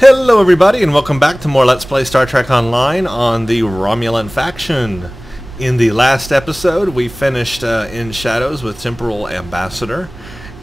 Hello everybody and welcome back to more Let's Play Star Trek Online on the Romulan faction. In the last episode we finished uh, in Shadows with Temporal Ambassador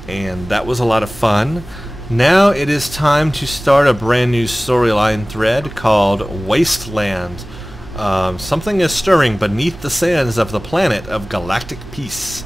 and that was a lot of fun. Now it is time to start a brand new storyline thread called Wasteland. Um, something is stirring beneath the sands of the planet of galactic peace.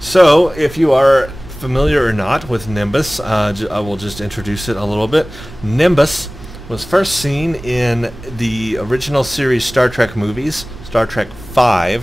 So if you are familiar or not with Nimbus, uh, I will just introduce it a little bit. Nimbus was first seen in the original series Star Trek movies, Star Trek V.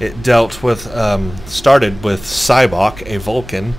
It dealt with, um, started with Sybok, a Vulcan,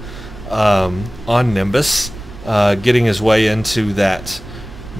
um, on Nimbus, uh, getting his way into that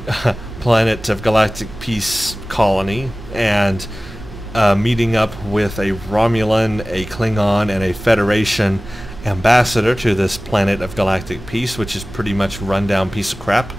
planet of galactic peace colony and uh, meeting up with a Romulan, a Klingon, and a Federation ambassador to this planet of galactic peace, which is pretty much rundown piece of crap,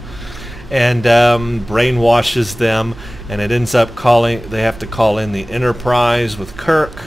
and um, brainwashes them, and it ends up calling. They have to call in the Enterprise with Kirk,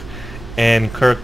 and Kirk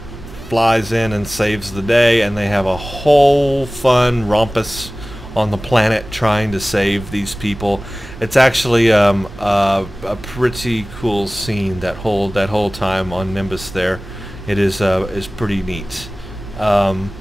flies in and saves the day, and they have a whole fun rompus on the planet trying to save these people. It's actually um, a pretty cool scene that whole that whole time on Nimbus. There, it is uh, is pretty neat. Um,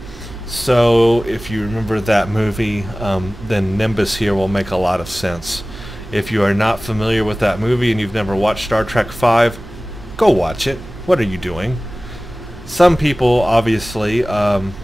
so if you remember that movie, um, then Nimbus here will make a lot of sense. If you are not familiar with that movie and you've never watched Star Trek V, go watch it. What are you doing? Some people, obviously, um,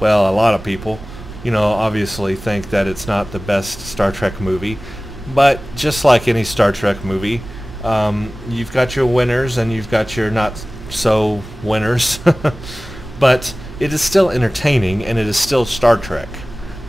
well, a lot of people, you know, obviously think that it's not the best Star Trek movie. But just like any Star Trek movie, um, you've got your winners and you've got your not so winners. but it is still entertaining and it is still Star Trek.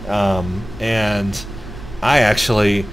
Um, and I actually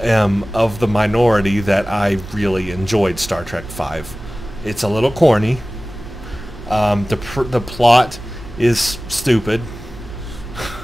am of the minority that I really enjoyed Star Trek V. It's a little corny. Um, the pr- the plot is stupid.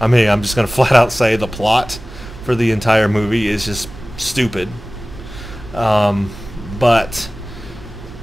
I mean, I'm just gonna flat out say the plot for the entire movie is just stupid. Um, but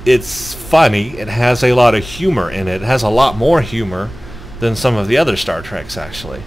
it's funny. It has a lot of humor in it. It has a lot more humor than some of the other Star Treks, actually.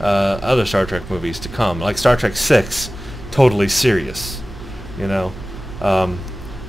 Uh, other Star Trek movies to come, like Star Trek Six, totally serious, you know. Um,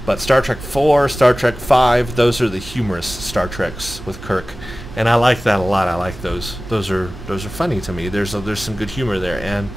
but Star Trek Four, Star Trek Five, those are the humorous Star Treks with Kirk, and I like that a lot. I like those. Those are those are funny to me. There's a, there's some good humor there, and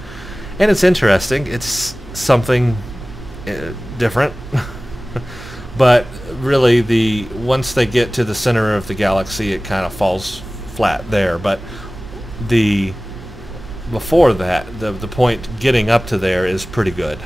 and it's interesting. It's something uh, different. but really the once they get to the center of the galaxy it kind of falls flat there. But the before that the the point getting up to there is pretty good.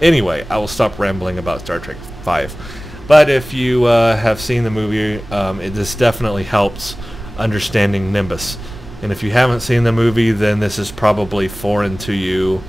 Anyway i will stop rambling about star trek 5 but if you uh, have seen the movie um, it, this definitely helps understanding nimbus. And if you haven't seen the movie then this is probably foreign to you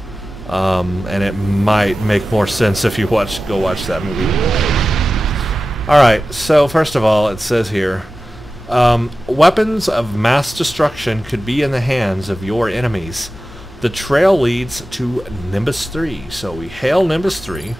um, and it might make more sense if you watch go watch that movie Alright, so first of all, it says here, um, weapons of mass destruction could be in the hands of your enemies. The trail leads to Nimbus 3, so we hail Nimbus 3.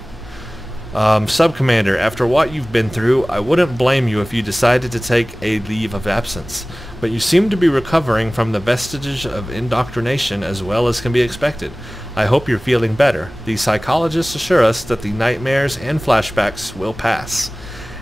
Um, Sub-Commander, after what you've been through, I wouldn't blame you if you decided to take a leave of absence, but you seem to be recovering from the vestiges of indoctrination as well as can be expected. I hope you're feeling better. The psychologists assure us that the nightmares and flashbacks will pass.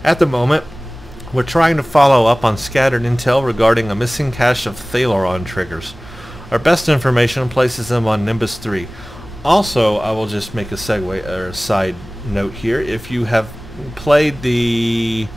At the moment, we're trying to follow up on scattered intel regarding a missing cache of Thalaron triggers. Our best information places them on Nimbus 3. Also, I will just make a segue or a side note here. If you have played the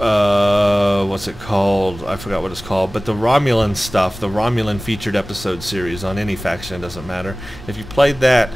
uh, what's it called? I forgot what it's called, but the Romulan stuff, the Romulan featured episode series on any faction, doesn't matter. If you played that,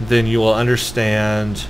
then you will understand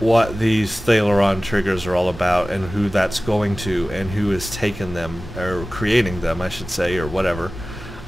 what these Thalaron triggers are all about and who that's going to and who has taken them or creating them, I should say, or whatever.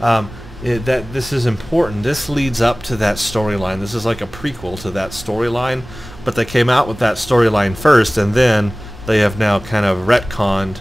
Um, it, that this is important. This leads up to that storyline. This is like a prequel to that storyline, but they came out with that storyline first, and then they have now kind of retconned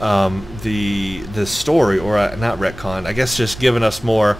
um, the the story, or uh, not retconned. I guess just given us more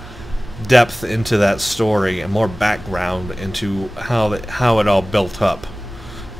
depth into that story and more background into how that, how it all built up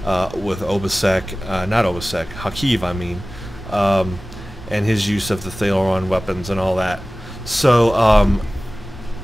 uh, with Obisek, uh, not Obisek, Hakiv, I mean, um, and his use of the Thalaron weapons and all that. So, um,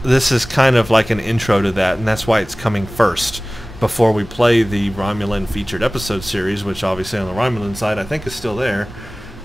this is kind of like an intro to that, and that's why it's coming first before we play the Romulan featured episode series, which obviously on the Romulan side I think is still there.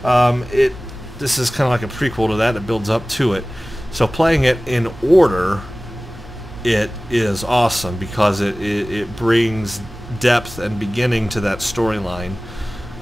Um, it this is kind of like a prequel to that that builds up to it. So playing it in order, it is awesome because it, it, it brings depth and beginning to that storyline.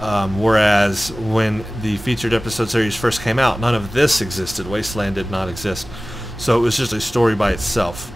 Um, whereas when the featured episode series first came out, none of this existed. Wasteland did not exist. So it was just a story by itself.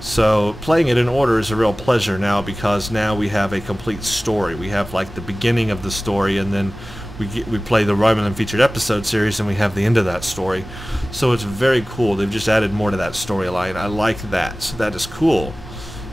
So playing it in order is a real pleasure now because now we have a complete story. We have like the beginning of the story and then we get, we play the Romulan featured episode series and we have the end of that story. So it's very cool. They've just added more to that storyline. I like that. So that is cool.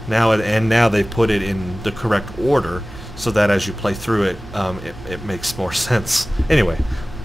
Now and now they put it in the correct order so that as you play through it, um, it, it makes more sense. Anyway,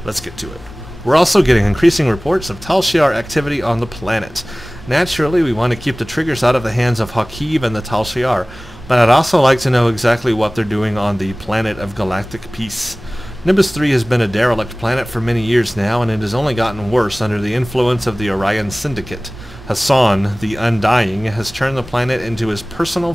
let's get to it. We're also getting increasing reports of Tal Shiar activity on the planet. Naturally, we want to keep the triggers out of the hands of Hakiv and the Tal Shiar, but I'd also like to know exactly what they're doing on the planet of galactic peace. Nimbus 3 has been a derelict planet for many years now, and it has only gotten worse under the influence of the Orion Syndicate. Hassan, the Undying, has turned the planet into his personal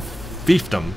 fiefdom.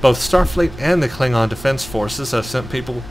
Both Starfleet and the Klingon Defense Forces have sent people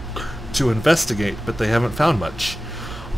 to investigate, but they haven't found much.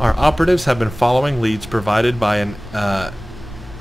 Our operatives have been following leads provided by an uh,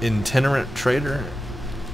itinerant trader,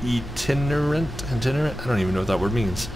itinerant, itinerant, I don't even know what that word means,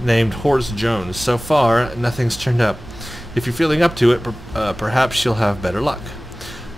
named Horst Jones. So far, nothing's turned up. If you're feeling up to it, uh, perhaps you'll have better luck.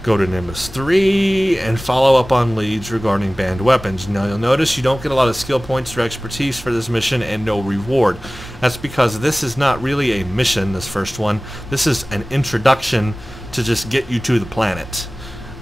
Go to Nimbus 3 and follow up on leads regarding banned weapons. Now you'll notice you don't get a lot of skill points or expertise for this mission and no reward. That's because this is not really a mission, this first one. This is an introduction to just get you to the planet.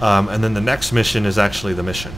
Um, and then the next mission is actually the mission.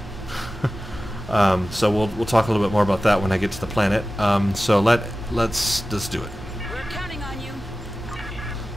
um, so we'll, we'll talk a little bit more about that when I get to the planet. Um, so let, let's just do it.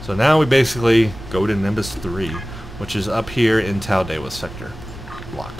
So now we basically go to Nimbus 3, which is up here in Tau Dewa sector block.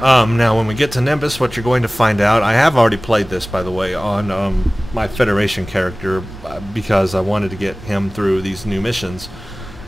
Um, now when we get to Nimbus, what you're going to find out, I have already played this by the way on um, my Federation character uh, because I wanted to get him through these new missions.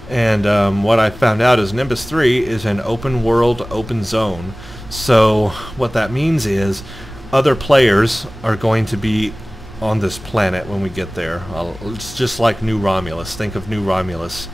And um, what I found out is Nimbus 3 is an open world, open zone. So what that means is other players are going to be on this planet when we get there. I'll, it's just like New Romulus. Think of New Romulus,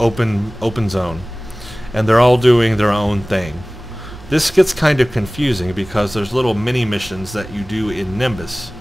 open open zone, and they're all doing their own thing. This gets kind of confusing because there's little mini missions that you do in Nimbus,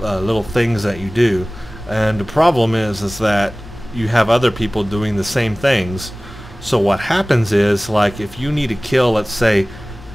uh, little things that you do, and the problem is is that you have other people doing the same things. So what happens is like if you need to kill, let's say,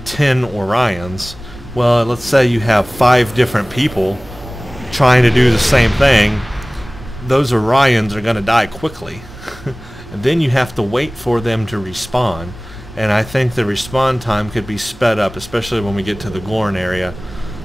10 Orions, well, let's say you have five different people trying to do the same thing, those Orions are going to die quickly. And then you have to wait for them to respawn. And I think the respawn time could be sped up, especially when we get to the Gorn area.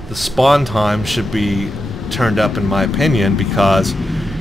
The spawn time should be turned up in my opinion because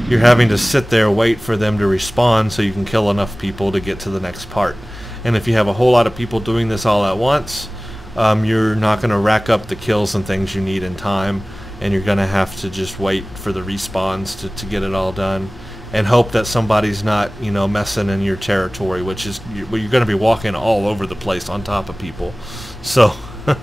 you're having to sit there wait for them to respawn so you can kill enough people to get to the next part. And if you have a whole lot of people doing this all at once, um, you're not going to rack up the kills and things you need in time and you're going to have to just wait for the respawns to, to get it all done and hope that somebody's not, you know, messing in your territory, which is you're going to be walking all over the place on top of people. So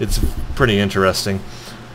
it's pretty interesting.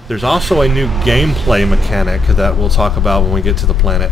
There's also a new gameplay mechanic that we'll talk about when we get to the planet.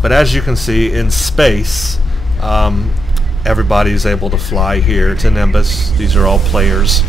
But as you can see, in space, um, everybody's able to fly here to Nimbus. These are all players.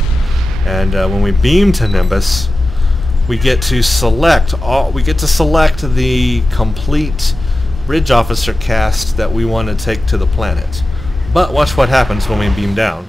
And uh, when we beam to Nimbus, we get to select all we get to select the complete bridge officer cast that we want to take to the planet. But watch what happens when we beam down.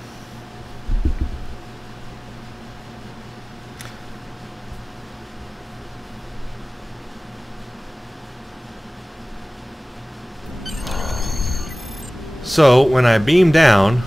So when I beam down,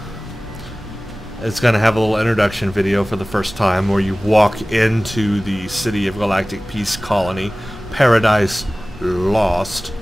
it's going to have a little introduction video for the first time where you walk into the City of Galactic Peace Colony, Paradise Lost.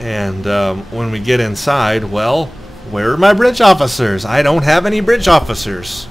And um, when we get inside, well, where are my bridge officers? I don't have any bridge officers.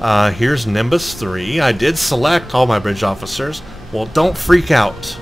Uh, here's Nimbus 3. I did select all my bridge officers. Well, don't freak out.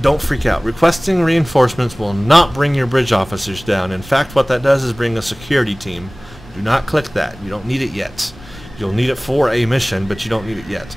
Don't freak out. Requesting reinforcements will not bring your bridge officers down. In fact, what that does is bring a security team. Do not click that. You don't need it yet. You'll need it for a mission, but you don't need it yet.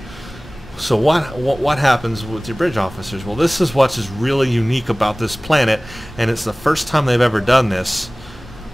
So what, what what happens with your bridge officers? Well, this is what is really unique about this planet, and it's the first time they've ever done this.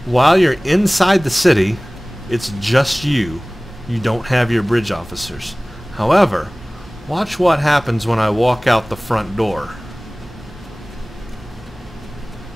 While you're inside the city, it's just you. You don't have your bridge officers. However, watch what happens when I walk out the front door.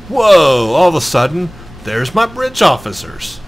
Whoa! All of a sudden, there's my bridge officers.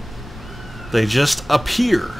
They just appear.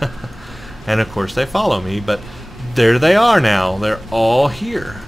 and of course they follow me, but there they are now. They're all here.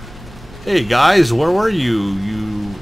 Hey guys, where were you? You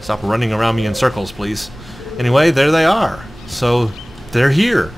stop running around me in circles, please. Anyway, there they are. So they're here.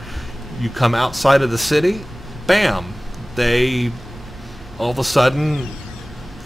You come outside of the city, bam, they all of a sudden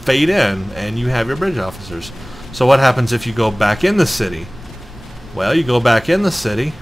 fade in and you have your bridge officers. So what happens if you go back in the city? Well, you go back in the city,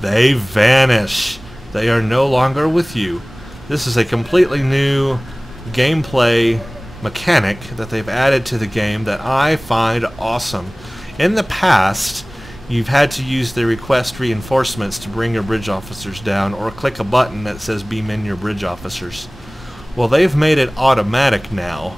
they vanish. They are no longer with you. This is a completely new gameplay mechanic that they've added to the game that I find awesome. In the past, you've had to use the request reinforcements to bring your bridge officers down or click a button that says beam in your bridge officers. Well, they've made it automatic now.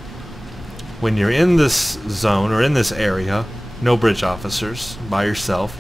When you're in this zone or in this area, no bridge officers, by yourself.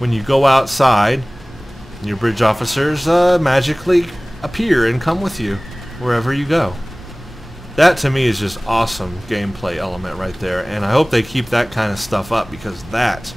When you go outside, your bridge officers uh, magically appear and come with you wherever you go. That to me is just awesome gameplay element right there, and I hope they keep that kind of stuff up because that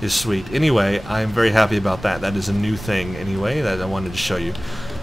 is sweet. Anyway, I'm very happy about that. That is a new thing anyway that I wanted to show you.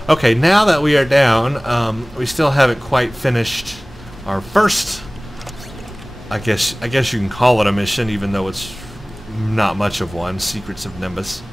Okay, now that we are down, um, we still haven't quite finished our first, I guess, I guess you can call it a mission, even though it's not much of one, Secrets of Nimbus.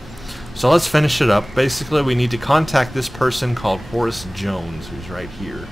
So let's finish it up. Basically, we need to contact this person called Horace Jones, who's right here.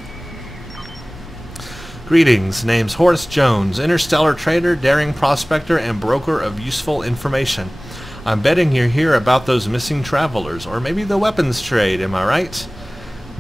Greetings. Name's Horace Jones, interstellar trader, daring prospector, and broker of useful information. I'm betting you're here about those missing travelers, or maybe the weapons trade, am I right?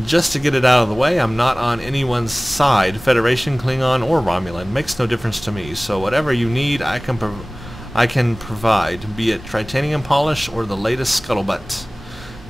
Just to get it out of the way, I'm not on anyone's side, Federation, Klingon, or Romulan. Makes no difference to me, so whatever you need, I can provide I can provide, be it titanium polish or the latest scuttlebutt.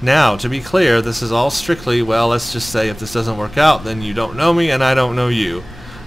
Now, to be clear, this is all strictly, well, let's just say if this doesn't work out, then you don't know me and I don't know you.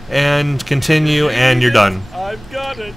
And continue, and you're done. I've got it.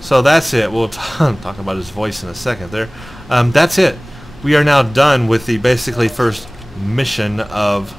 So that's it. We'll talk about his voice in a second there. Um, that's it. We are now done with the basically first mission of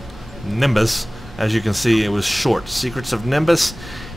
Nimbus. As you can see, it was short. Secrets of Nimbus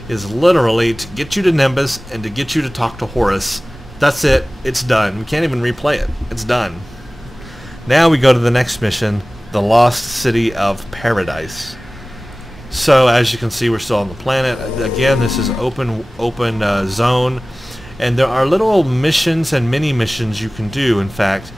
is literally to get you to Nimbus and to get you to talk to Horus. That's it. It's done. We can't even replay it. It's done. Now we go to the next mission, the Lost City of Paradise. So as you can see, we're still on the planet. Again, this is open open uh, zone, and there are little missions and mini missions you can do. In fact,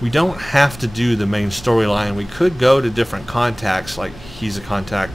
we don't have to do the main storyline. We could go to different contacts, like he's a contact.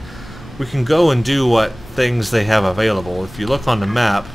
We can go and do what things they have available. If you look on the map,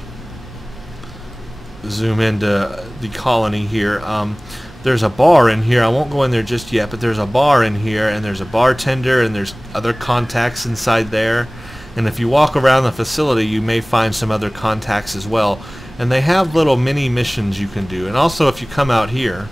zoom into the colony here, um, there's a bar in here. I won't go in there just yet, but there's a bar in here, and there's a bartender, and there's other contacts inside there. And if you walk around the facility, you may find some other contacts as well. And they have little mini missions you can do. And also, if you come out here,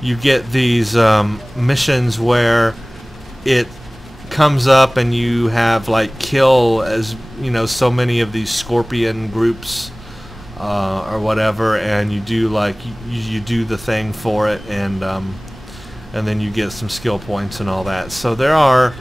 you get these um, missions where it comes up and you have like kill as you know so many of these scorpion groups uh, or whatever and you do like you, you do the thing for it and um, and then you get some skill points and all that. So there are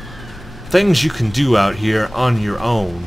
things you can do out here on your own.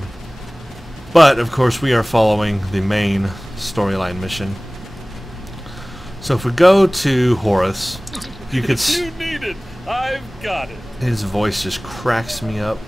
But of course we are following the main storyline mission. So if we go to Horus you could you need it. I've got it his voice just cracks me up.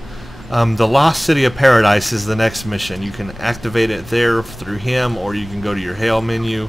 Um, the Lost City of Paradise is the next mission. You can activate it there through him, or you can go to your Hail menu.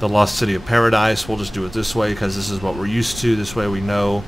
The Lost City of Paradise, we'll just do it this way because this is what we're used to. This way we know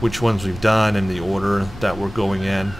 which ones we've done and the order that we're going in.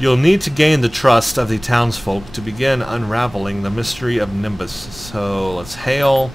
You'll need to gain the trust of the townsfolk to begin unraveling the mystery of Nimbus. So let's hail.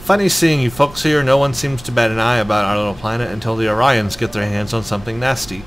Funny seeing you folks here. No one seems to bat an eye about our little planet until the Orions get their hands on something nasty.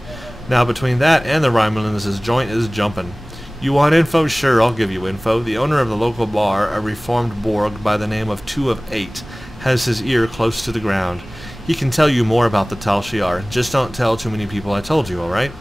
Now between that and the Romulans, joint is jumping. You want info? Sure, I'll give you info. The owner of the local bar, a reformed Borg by the name of Two of Eight, has his ear close to the ground. He can tell you more about the Tal Shiar. Just don't tell too many people I told you, alright?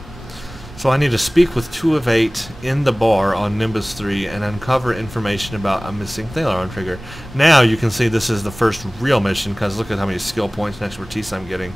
So I need to speak with two of eight in the bar on Nimbus 3 and uncover information about a missing Thalaron trigger. Now you can see this is the first real mission because look at how many skill points and expertise I'm getting.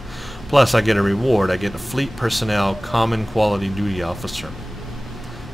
Plus I get a reward. I get a Fleet Personnel Common Quality Duty Officer.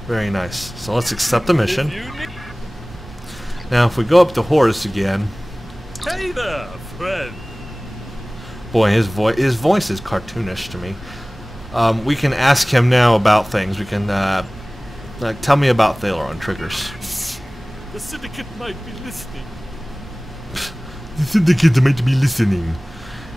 Very nice. So let's accept the mission. If you need- Now if we go up to Horus again, Hey there, friend. boy his, vo his voice is cartoonish to me. Um, we can ask him now about things. We can, uh, like, tell me about Thalaron triggers. The syndicate might be listening. The syndicate might be listening.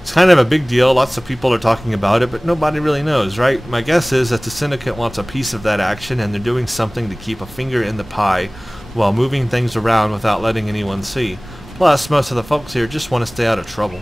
It's kind of a big deal. Lots of people are talking about it, but nobody really knows, right? My guess is that the syndicate wants a piece of that action, and they're doing something to keep a finger in the pie while moving things around without letting anyone see. Plus, most of the folks here just want to stay out of trouble.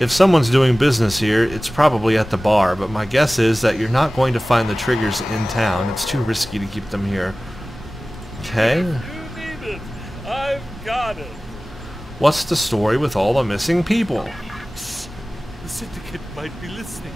If someone's doing business here, it's probably at the bar, but my guess is that you're not going to find the triggers in town. It's too risky to keep them here. Okay. You need it. I've got it. What's the story with all the missing people? The syndicate might be listening.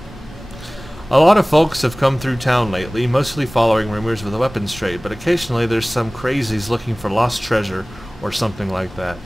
A lot of folks have come through town lately, mostly following rumors of the weapons trade, but occasionally there's some crazies looking for lost treasure or something like that.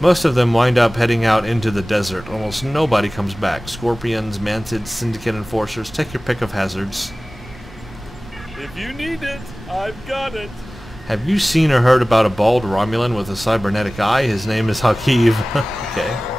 Most of them wind up heading out into the desert. Almost nobody comes back. Scorpions, mantids, syndicate enforcers, take your pick of hazards. If you need it, I've got it. Have you seen or heard about a bald Romulan with a cybernetic eye? His name is Hakiv. okay.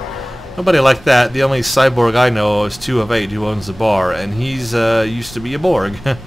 Nobody like that. The only cyborg I know is two of eight who owns the bar, and he's uh, used to be a Borg.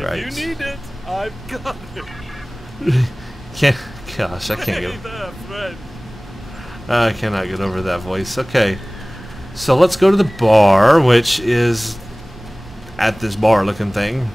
If you need it, I've got it. can't, gosh, I can't Hey get. there, I cannot get over that voice. Okay. So let's go to the bar, which is at this bar looking thing.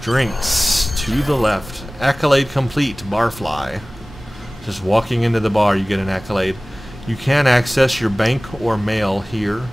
Drinks to the left. Accolade complete, barfly. Just walking into the bar, you get an accolade. You can access your bank or mail here.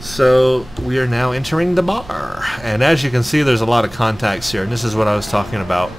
So we are now entering the bar. And as you can see, there's a lot of contacts here. And this is what I was talking about.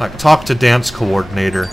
Like talk to dance coordinator.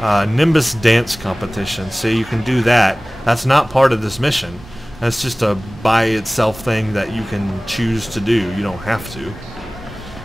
Uh, Nimbus dance competition. See, you can do that. That's not part of this mission. That's just a by itself thing that you can choose to do. You don't have to. You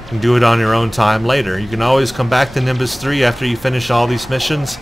can do it on your own time later. You can always come back to Nimbus 3 after you finish all these missions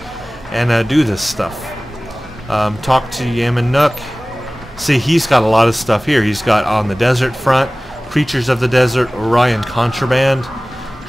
and uh, do this stuff. Um, talk to Yaman Nook. See, he's got a lot of stuff here. He's got On the Desert Front, Creatures of the Desert, Orion Contraband.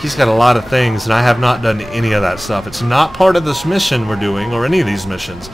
He's got a lot of things, and I have not done any of that stuff. It's not part of this mission we're doing, or any of these missions.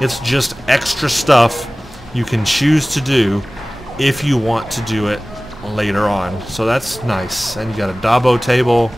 It's just extra stuff you can choose to do if you want to do it later on. So that's nice. And you got a Dabo table.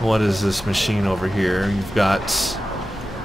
What is this machine over here? You've got,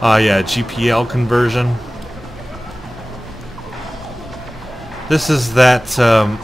ah yeah, GPL conversion. This is that um,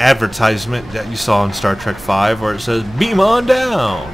advertisement that you saw in Star Trek V where it says, beam on down.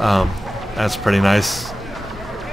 Um, that's pretty nice.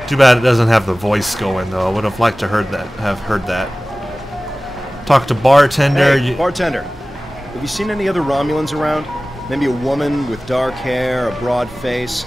Too bad it doesn't have the voice going though. I would have liked to heard that. Have heard that. Talk to bartender. Hey, bartender. Have you seen any other Romulans around? Maybe a woman with dark hair, a broad face,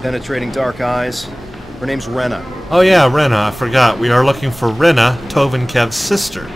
penetrating dark eyes. Her name's Rena. Oh yeah, Rena. I forgot. We are looking for Rena, Tovan Khev's sister.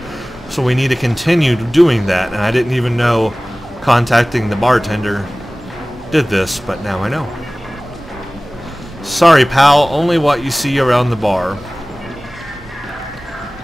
So we need to continue doing that. And I didn't even know contacting the bartender did this, but now I know. Sorry, pal. Only what you see around the bar.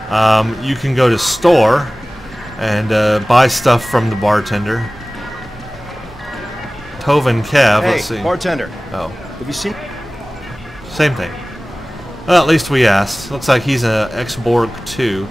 Um, you can go to store and uh, buy stuff from the bartender. Tovan Khev. hey, let's see. bartender. oh. Have you seen? Same thing. Well, at least we asked. Looks like he's an ex-Borg too.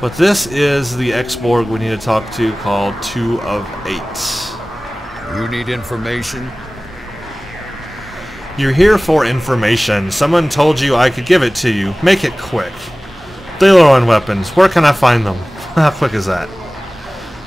But this is the ex-Borg we need to talk to called Two of Eight. You need information? You're here for information. Someone told you I could give it to you. Make it quick. Thalaron weapons. Where can I find them? How quick is that?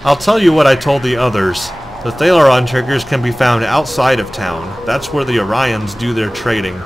I'll tell you what I told the others. The Thalaron triggers can be found outside of town. That's where the Orions do their trading.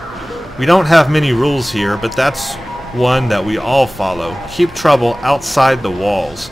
We don't have many rules here, but that's one that we all follow. Keep trouble outside the walls.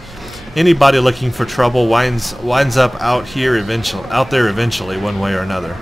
Anybody looking for trouble winds winds up out here eventually, out there eventually, one way or another.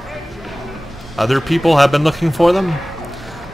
Other people have been looking for them?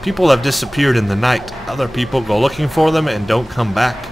People have disappeared in the night. Other people go looking for them and don't come back.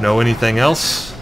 Know anything else?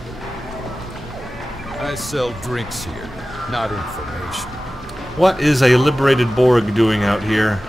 I sell drinks here, not information. What is a liberated Borg doing out here?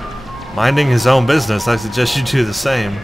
Minding his own business. I suggest you do the same.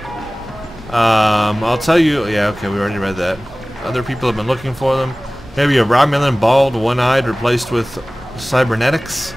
Um, I'll tell you... Yeah, okay, we already read that. Other people have been looking for them. Maybe a Romulan, bald, one-eyed, replaced with cybernetics?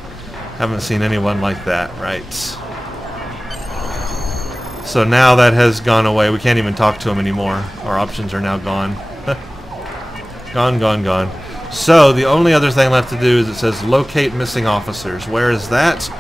Haven't seen anyone like that, right. So now that has gone away. We can't even talk to him anymore. Our options are now gone. gone, gone, gone. So the only other thing left to do is it says locate missing officers. Where is that?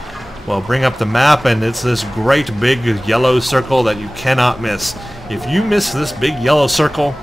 Well, bring up the map and it's this great big yellow circle that you cannot miss. If you miss this big yellow circle,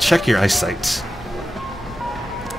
check your eyesight.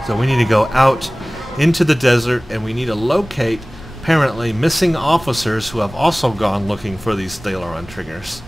So we need to go out into the desert and we need to locate apparently missing officers who have also gone looking for these Thalaron triggers.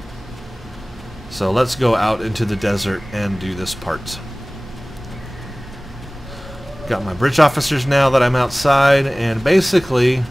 So let's go out into the desert and do this part. Got my bridge officers now that I'm outside, and basically,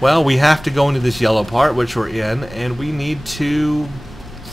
well, we have to go into this yellow part, which we're in, and we need to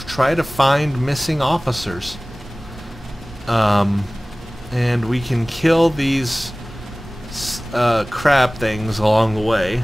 try to find missing officers. Um, and we can kill these uh, crab things along the way.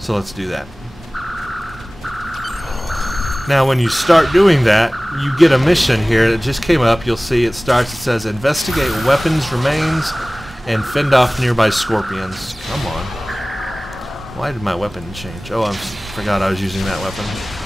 So let's do that. Now when you start doing that, you get a mission here that just came up. You'll see it starts, it says investigate weapons remains and fend off nearby scorpions. Come on. Why did my weapon change? Oh, I forgot I was using that weapon.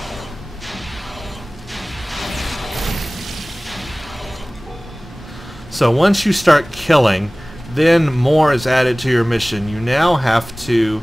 So once you start killing, then more is added to your mission. You now have to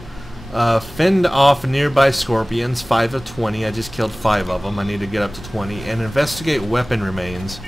uh, fend off nearby scorpions, 5 of 20. I just killed 5 of them. I need to get up to 20. And investigate weapon remains.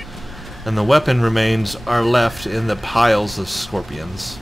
And the weapon remains are left in the piles of scorpions.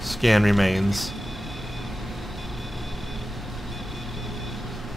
Scan remains.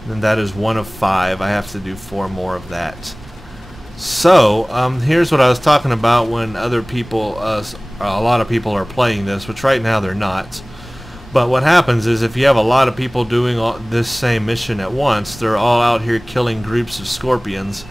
And that is one of 5. I have to do 4 more of that. So, um, here's what I was talking about when other people, uh, a lot of people are playing this, which right now they're not. But what happens is if you have a lot of people doing all, this same mission at once, they're all out here killing groups of scorpions.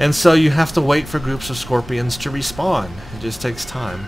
And so you have to wait for groups of scorpions to respawn. It just takes time.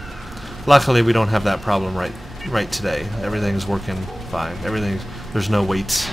Luckily, we don't have that problem right right today. Everything's working fine. Everything's there's no waits.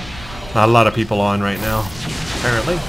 Not a lot of people on right now, apparently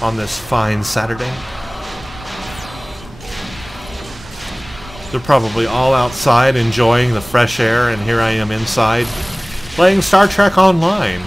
on this fine Saturday. They're probably all outside enjoying the fresh air, and here I am inside playing Star Trek Online.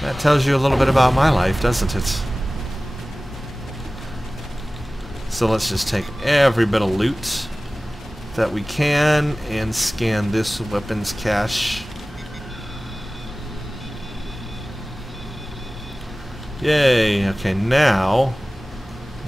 That tells you a little bit about my life, doesn't it? So let's just take every bit of loot that we can and scan this weapons cache. Yay, okay, now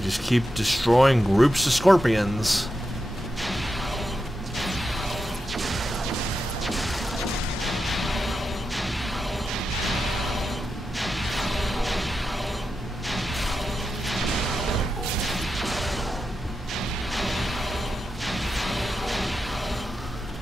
just keep destroying groups of scorpions.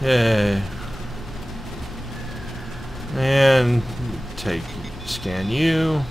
Yay. And take scan you.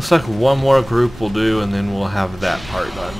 Looks like one more group will do and then we'll have that part done.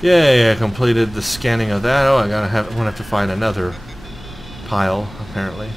Yay, I completed the scanning of that. Oh, I gotta have, I'm gonna have to find another pile, apparently.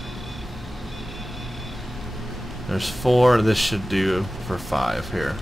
There's four, this should do for five here.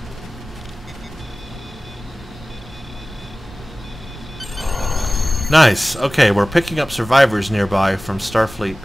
Nice. Okay, we're picking up survivors nearby from Starfleet.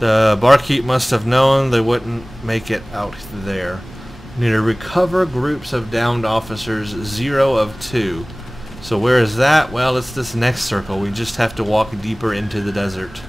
The barkeep must have known they wouldn't make it out there. Need to recover groups of downed officers, zero of two. So where is that? Well, it's this next circle. We just have to walk deeper into the desert.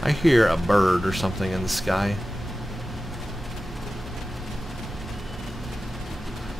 I hear a bird or something in the sky.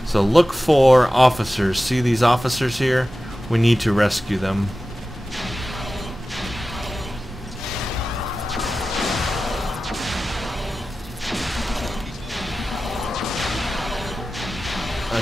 So look for officers. See these officers here? We need to rescue them.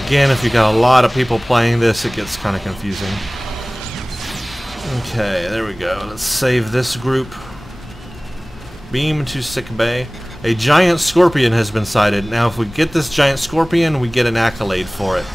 Again, if you got a lot of people playing this, it gets kind of confusing. Okay, there we go. Let's save this group. Beam to sick bay. A giant scorpion has been sighted. Now, if we get this giant scorpion, we get an accolade for it.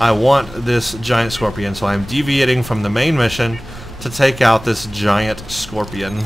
I want this giant scorpion, so I'm deviating from the main mission to take out this giant scorpion.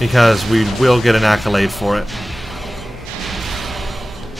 Because we will get an accolade for it.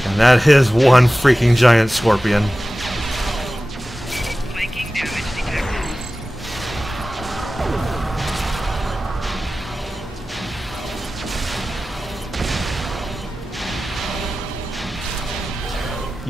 And that is one freaking giant scorpion.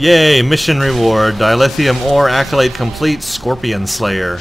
Yay, mission reward. Dilithium ore accolade complete Scorpion Slayer.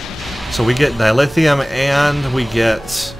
So we get dilithium and we get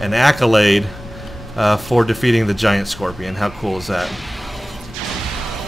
an accolade uh, for defeating the giant scorpion. How cool is that?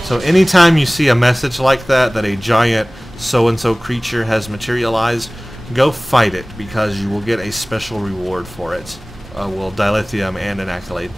So anytime you see a message like that, that a giant so-and-so creature has materialized, go fight it because you will get a special reward for it. Uh, well, dilithium and an accolade.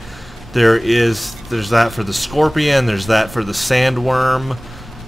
There is, there's that for the scorpion, there's that for the sandworm,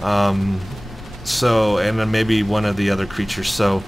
um, so, and then maybe one of the other creatures, so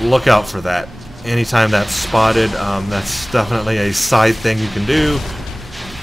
look out for that. Anytime that's spotted, um, that's definitely a side thing you can do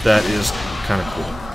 that is kind of cool.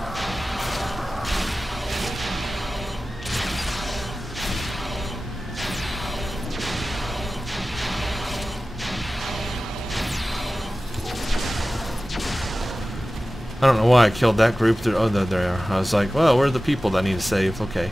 I don't know why I killed that group. They're, oh, they're. I was like, well, where are the people that I need to save? Okay.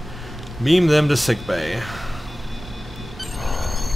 Beam them to sickbay.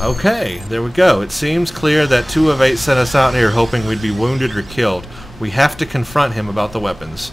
Okay, there we go. It seems clear that two of eight sent us out here hoping we'd be wounded or killed. We have to confront him about the weapons.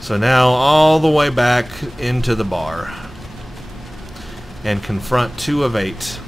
So now all the way back into the bar. And confront two of eight.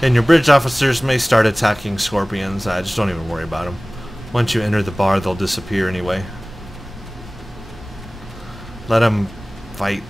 And your bridge officers may start attacking scorpions. I just don't even worry about them. Once you enter the bar, they'll disappear anyway. Let them fight.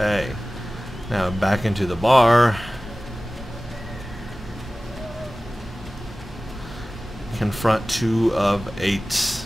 okay. Now back into the bar. Confront two of eight.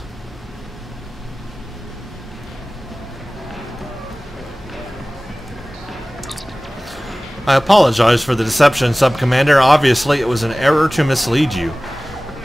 I apologize for the deception, Sub-Commander. Obviously, it was an error to mislead you.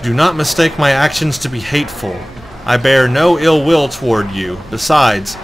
Do not mistake my actions to be hateful. I bear no ill will toward you. Besides,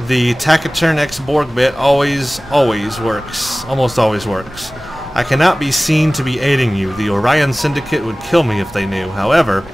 the Taciturn ex-Borg bit always, always works. Almost always works. I cannot be seen to be aiding you. The Orion Syndicate would kill me if they knew. However,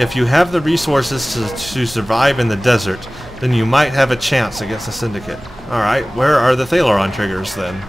if you have the resources to, to survive in the desert, then you might have a chance against the Syndicate. Alright, where are the Thalaron triggers then?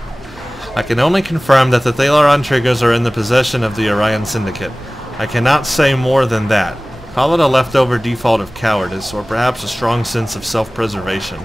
I can only confirm that the Thalaron triggers are in the possession of the Orion Syndicate. I cannot say more than that. Call it a leftover default of cowardice, or perhaps a strong sense of self-preservation.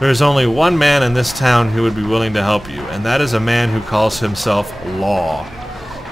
There is only one man in this town who would be willing to help you, and that is a man who calls himself Law.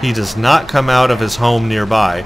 He does not come out of his home nearby,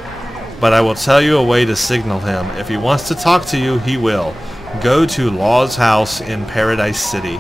but I will tell you a way to signal him. If he wants to talk to you, he will. Go to Law's house in Paradise City.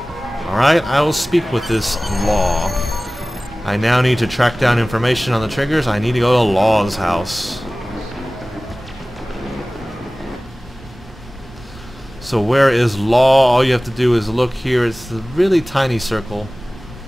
Alright, I will speak with this Law. I now need to track down information on the triggers. I need to go to Law's house. So where is Law? All you have to do is look here. It's a really tiny circle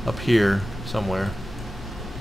up here somewhere.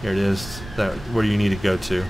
Here it is, that, where you need to go to.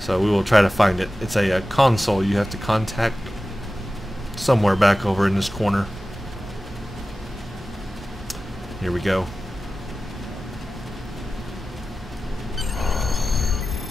So we will try to find it. It's a, a console you have to contact somewhere back over in this corner. Here we go.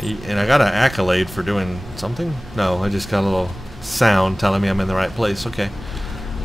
And I got an accolade for doing something? No, I just got a little sound telling me I'm in the right place. Okay.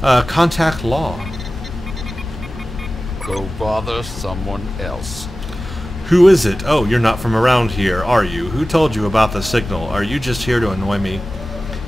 Uh, contact law. Go bother someone else. Who is it? Oh, you're not from around here, are you? Who told you about the signal? Are you just here to annoy me?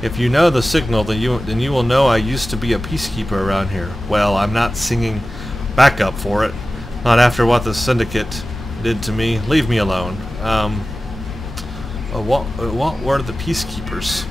If you know the signal, then you then you will know I used to be a peacekeeper around here. Well, I'm not singing backup for it. Not after what the syndicate did to me. Leave me alone. Um, uh, what, uh, what were the peacekeepers?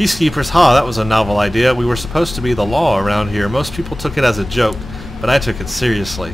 Peacekeepers, ha, that was a novel idea. We were supposed to be the law around here. Most people took it as a joke, but I took it seriously.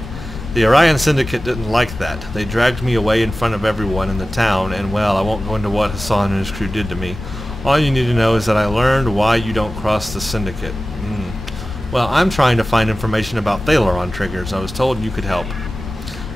The Orion Syndicate didn't like that. They dragged me away in front of everyone in the town, and well, I won't go into what Hassan and his crew did to me. All you need to know is that I learned why you don't cross the Syndicate. Mm. Well, I'm trying to find information about Thalaron triggers. I was told you could help.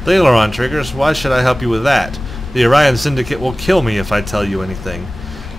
Thalaron triggers? Why should I help you with that? The Orion Syndicate will kill me if I tell you anything.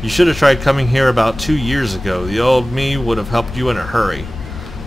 You should have tried coming here about two years ago. The old me would have helped you in a hurry.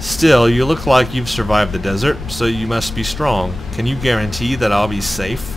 Still, you look like you've survived the desert, so you must be strong. Can you guarantee that I'll be safe?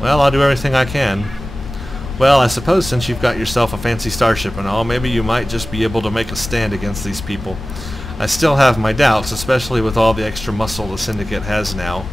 Well, I'll do everything I can. Well, I suppose since you've got yourself a fancy starship and all, maybe you might just be able to make a stand against these people. I still have my doubts, especially with all the extra muscle the Syndicate has now.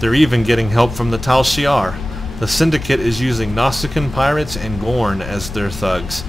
They're even getting help from the Tal Shiar. The Syndicate is using Nausicaan pirates and Gorn as their thugs.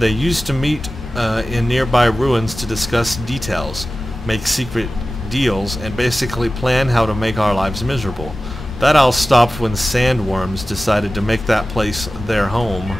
They used to meet uh, in nearby ruins to discuss details, make secret deals, and basically plan how to make our lives miserable. That all stopped when sandworms decided to make that place their home.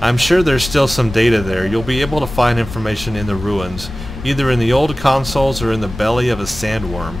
I'm sure there's still some data there. You'll be able to find information in the ruins, either in the old consoles or in the belly of a sandworm.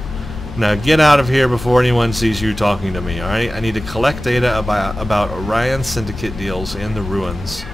Now get out of here before anyone sees you talking to me, alright? I need to collect data about, about Orion Syndicate deals in the ruins.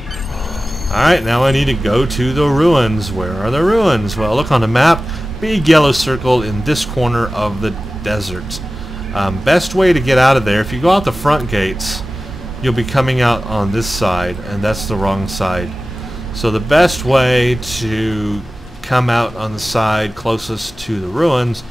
Alright, now I need to go to the ruins. Where are the ruins? Well, look on the map. Big yellow circle in this corner of the desert. Um, best way to get out of there, if you go out the front gates, you'll be coming out on this side, and that's the wrong side. So the best way to come out on the side closest to the ruins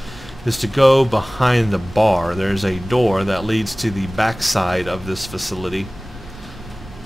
is to go behind the bar. There's a door that leads to the backside of this facility.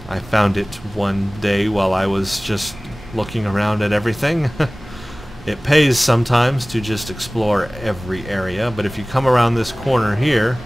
I found it one day while I was just looking around at everything. it pays sometimes to just explore every area, but if you come around this corner here,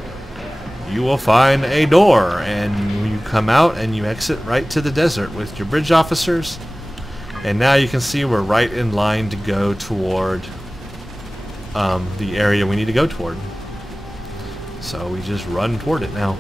you will find a door, and you come out and you exit right to the desert with your bridge officers. And now you can see we're right in line to go toward um, the area we need to go toward. So we just run toward it now.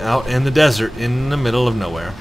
Out in the desert, in the middle of nowhere.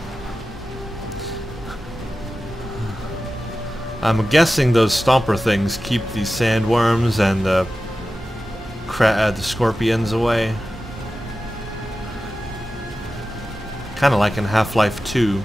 I'm guessing those stomper things keep the sandworms and the uh, the scorpions away. Kind of like in Half-Life 2,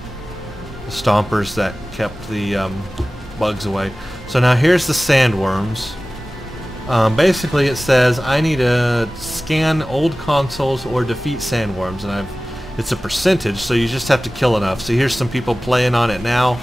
the stompers that kept the um, bugs away. So now here's the sandworms. Um, basically it says I need to scan old consoles or defeat sandworms and I've it's a percentage so you just have to kill enough. So here's some people playing on it now.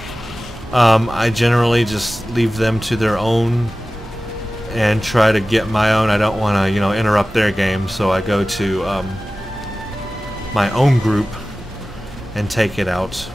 Um, I generally just leave them to their own and try to get my own. I don't want to you know interrupt their game so I go to um, my own group and take it out.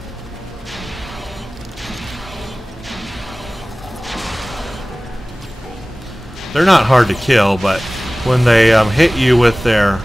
They're not hard to kill, but when they um, hit you with their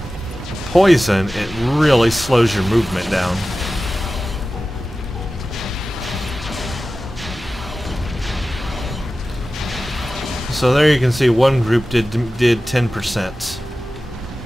poison, it really slows your movement down. So there you can see one group did did 10%.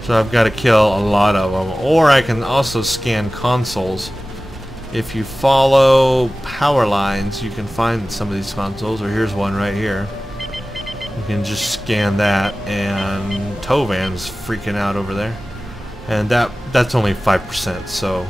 So I've got to kill a lot of them. Or I can also scan consoles. If you follow power lines, you can find some of these consoles. Or here's one right here. You can just scan that, and Tovan's freaking out over there. And that that's only 5%, so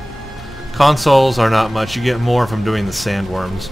consoles are not much. You get more from doing the sandworms.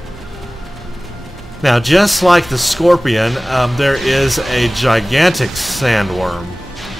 Now, just like the scorpion, um, there is a gigantic sandworm,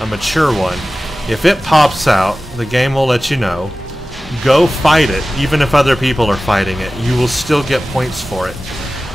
a mature one. If it pops out, the game will let you know. Go fight it, even if other people are fighting it. You will still get points for it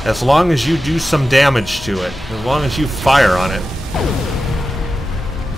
as long as you do some damage to it, as long as you fire on it,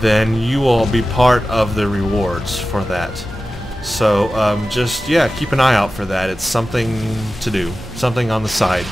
then you will be part of the rewards for that. So um, just, yeah, keep an eye out for that. It's something to do, something on the side.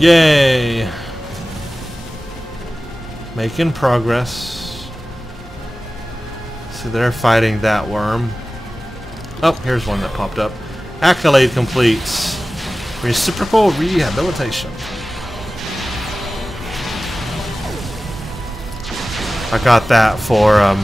Yay! Making progress. See, they're fighting that worm. Oh, here's one that popped up. Accolade completes. Reciprocal rehabilitation. I got that for, um...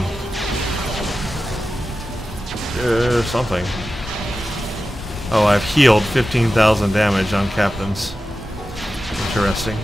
Uh, something. Oh, I've healed 15,000 damage on captains. Interesting.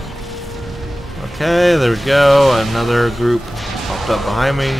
Okay, there we go. Another group popped up behind me.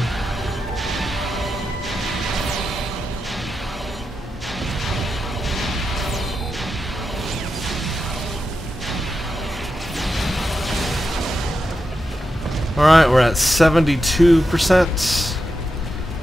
Alright, we're at 72%.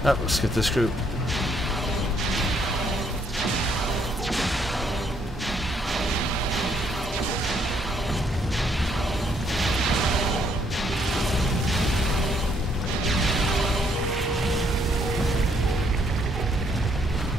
Oh, let's get this group.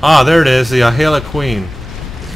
Ah, there it is, the Ahela Queen.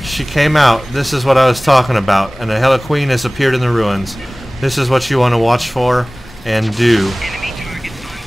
She came out. This is what I was talking about. And the Ahela Queen has appeared in the ruins. This is what you want to watch for and do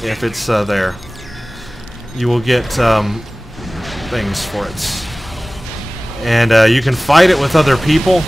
if it's uh, there. You will get um, things for it. And uh, you can fight it with other people.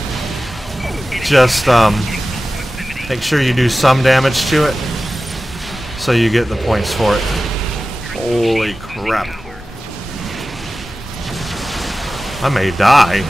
Just um, make sure you do some damage to it so you get the points for it. Holy crap. I may die.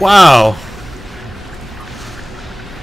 Wow.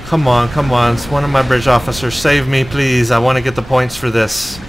Come on, come on. It's one of my bridge officers. Save me, please. I want to get the points for this.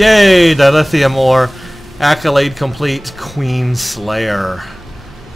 Yay, dilithium ore. Accolade complete, Queen Slayer.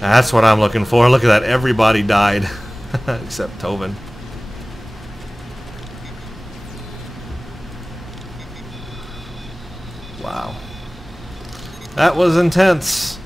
That's what I'm looking for. Look at that, everybody died. Except Tovan. Wow. That was intense.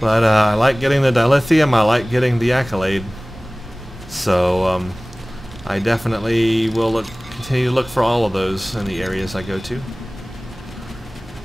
But uh, I like getting the dilithium, I like getting the accolade. So, um, I definitely will look, continue to look for all of those in the areas I go to.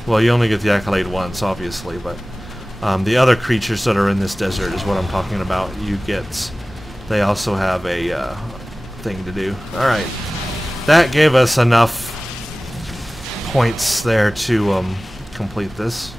Well, you only get the accolade once, obviously, but um, the other creatures that are in this desert is what I'm talking about. You get, they also have a uh, thing to do. Alright, that gave us enough points there to um, complete this.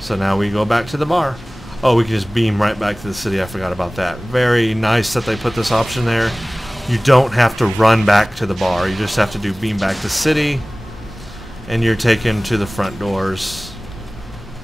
So now we go back to the bar. Oh, we can just beam right back to the city. I forgot about that. Very nice that they put this option there. You don't have to run back to the bar. You just have to do beam back to city. And you're taken to the front doors.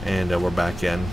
And uh, we're back in.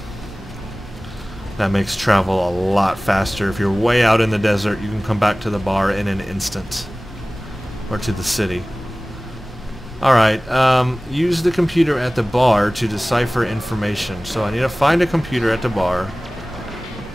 That makes travel a lot faster. If you're way out in the desert, you can come back to the bar in an instant. Or to the city. Alright, um, use the computer at the bar to decipher information. So I need to find a computer at the bar,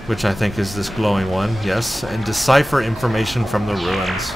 which I think is this glowing one, yes, and decipher information from the ruins.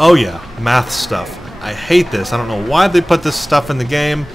Oh yeah, math stuff. I hate this. I don't know why they put this stuff in the game.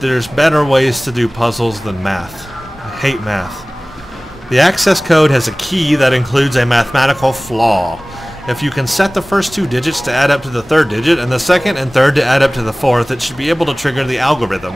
There's better ways to do puzzles than math. I hate math. The access code has a key that includes a mathematical flaw. If you can set the first two digits to add up to the third digit and the second and third to add up to the fourth, it should be able to trigger the algorithm.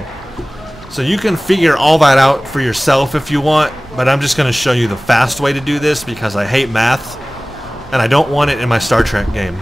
So you can figure all that out for yourself if you want, but I'm just going to show you the fast way to do this because I hate math and I don't want it in my Star Trek game.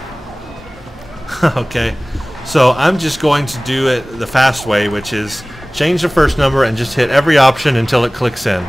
okay, so I'm just going to do it the fast way, which is change the first number and just hit every option until it clicks in.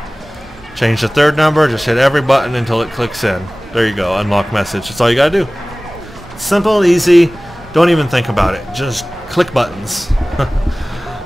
Change the third number, just hit every button until it clicks in. There you go, unlock message. That's all you gotta do. Simple, easy, don't even think about it. Just click buttons.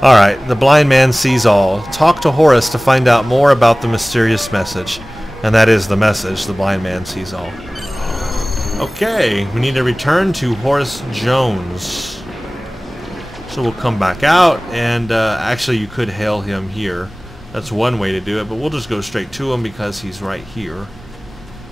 Alright, the blind man sees all. Talk to Horace to find out more about the mysterious message. And that is the message, the blind man sees all. Okay, we need to return to Horace Jones. So we'll come back out, and uh, actually you could hail him here. That's one way to do it, but we'll just go straight to him because he's right here.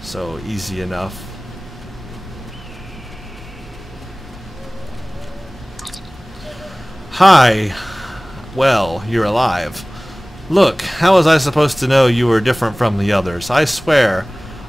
So easy enough. Hi. Well, you're alive. Look, how was I supposed to know you were different from the others? I swear,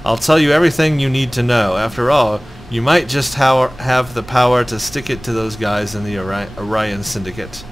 I'll tell you everything you need to know. After all, you might just ha have the power to stick it to those guys in the Orion Syndicate.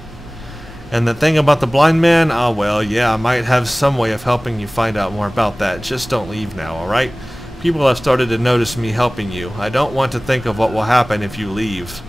And the thing about the blind man, ah well, yeah, I might have some way of helping you find out more about that. Just don't leave now, alright? People have started to notice me helping you. I don't want to think of what will happen if you leave.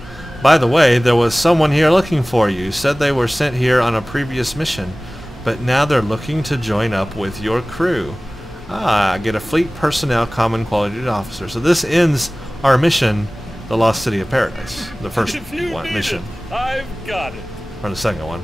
By the way, there was someone here looking for you. Said they were sent here on a previous mission. But now they're looking to join up with your crew. Ah, get a fleet personnel common quality officer. So this ends our mission, the Lost City of Paradise. The first one mission. it, I've got it. Or the second one.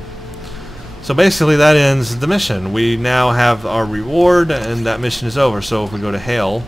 So basically that ends the mission. We now have our reward and that mission is over. So if we go to Hale,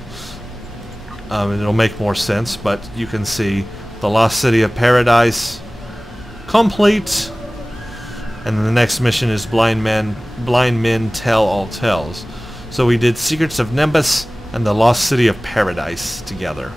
um, it'll make more sense, but you can see the Lost City of Paradise complete. And then the next mission is Blind Men, Blind Men Tell All Tales. So we did Secrets of Nimbus and the Lost City of Paradise together.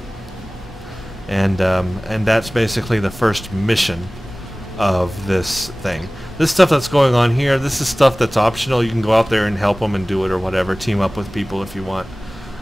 And, um, and that's basically the first mission of this thing. This stuff that's going on here, this is stuff that's optional. You can go out there and help them and do it or whatever. Team up with people if you want.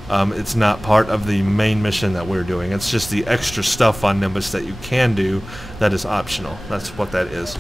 Um, it's not part of the main mission that we're doing. It's just the extra stuff on Nimbus that you can do that is optional. That's what that is.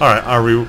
Alright, our, re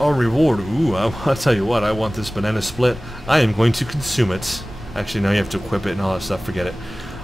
our reward. Ooh, I, I'll tell you what, I want this banana split. I am going to consume it. Actually, now you have to equip it and all that stuff. Forget it.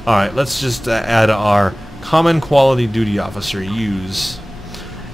Alright, let's just uh, add our common quality duty officer use.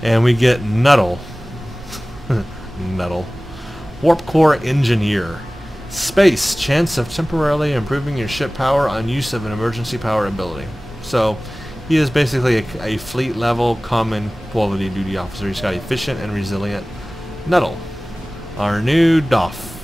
And we get Nuddle. Nuddle. Warp Core Engineer. Space. Chance of temporarily improving your ship power on use of an emergency power ability. So, he is basically a, a fleet level common quality duty officer. He's got efficient and resilient. Nuddle. Our new Doff.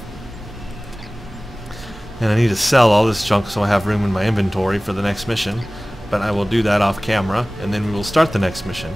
And I need to sell all this junk so I have room in my inventory for the next mission. But I will do that off camera, and then we will start the next mission.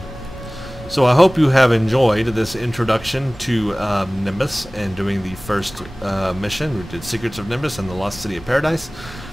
So I hope you have enjoyed this introduction to um, Nimbus and doing the first uh, mission. We did Secrets of Nimbus and the Lost City of Paradise.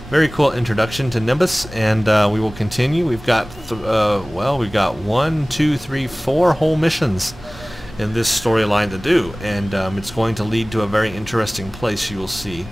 Very cool introduction to Nimbus, and uh, we will continue. We've got, uh, well, we've got one, two, three, four whole missions in this storyline to do, and um, it's going to lead to a very interesting place you will see.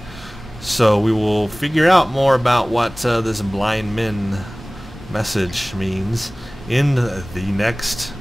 So we will figure out more about what uh, this blind men message means in the next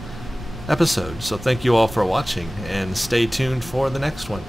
episode. So thank you all for watching and stay tuned for the next one.